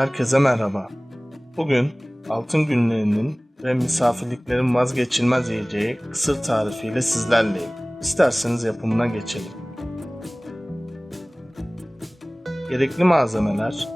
Herkese merhaba. Bugün altın günlerinin ve misafirliklerin vazgeçilmez yiyeceği kısır tarifiyle sizlerleyim. İsterseniz yapımına geçelim. Gerekli malzemeler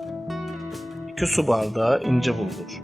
2 su bardağı ince bulgur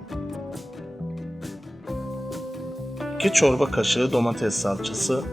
2 çorba kaşığı domates salçası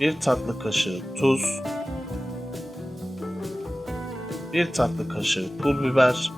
1 tatlı kaşığı tuz 1 tatlı kaşığı pul biber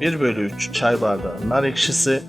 1 bölü 3 çay bardağı nar ekşisi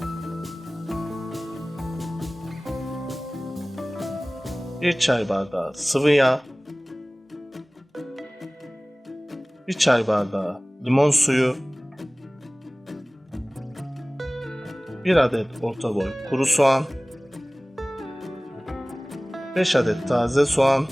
1 çay bardağı sıvı yağ 1 çay bardağı limon suyu 1 adet orta boy kuru soğan 5 adet taze soğan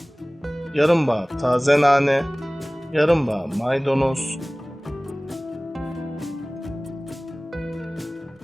yarım bağ taze nane, yarım bağ maydanoz,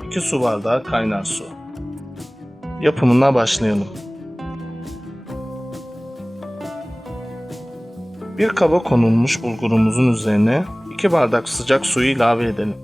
2 su bardağı kaynar su. Yapımına başlayalım. Bir kaba konulmuş bulgurumuzun üzerine 2 bardak sıcak suyu ilave edelim.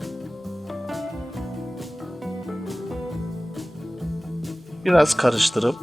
Biraz karıştırıp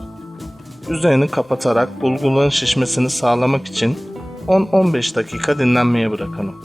Üzerini kapatarak bulgurların şişmesini sağlamak için 10-15 dakika dinlenmeye bırakalım.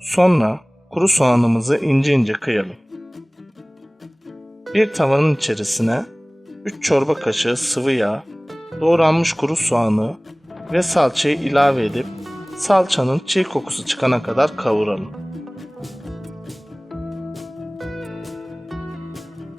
Sonra kuru soğanımızı ince ince kıyalım. Bir tavanın içerisine 3 çorba kaşığı sıvı yağ, doğranmış kuru soğanı ve salçayı ilave edip salçanın çiğ kokusu çıkana kadar kavuralım.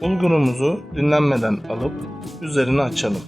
Bulgurumuzu dinlenmeden alıp üzerini açalım.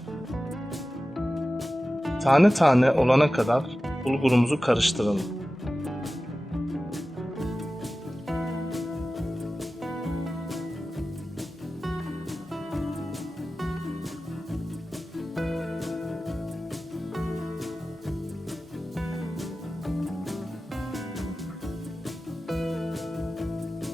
Tane tane olana kadar bulgurumuzu karıştıralım.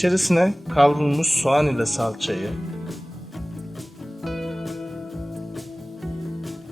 İçerisine kavrulmuş soğan ile salçayı,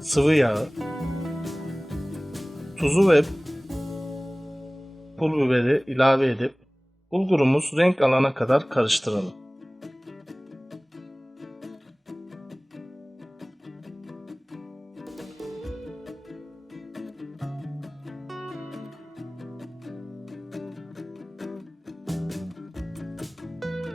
sıvı yağı, tuzu ve pul biberi ilave edip bulgurumuz renk alana kadar karıştıralım.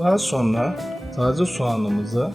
Daha sonra taze soğanımızı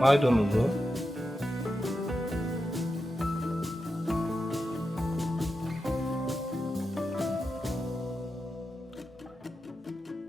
maydanozu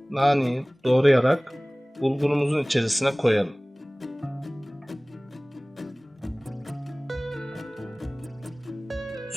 naneyi doğrayarak bulgurumuzun içerisine koyalım.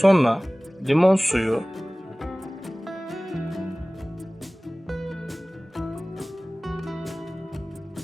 Sonra limon suyu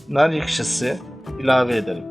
nar ekşisi ilave edelim.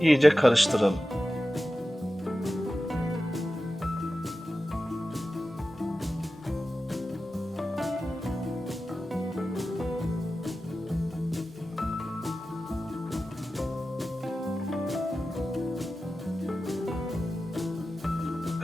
İyice karıştıralım.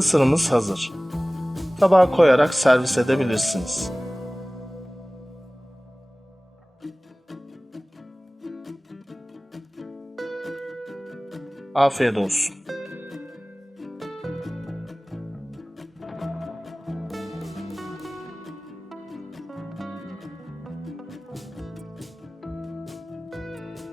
Kısırımız hazır. Tabağa koyarak servis edebilirsiniz. Afiyet olsun.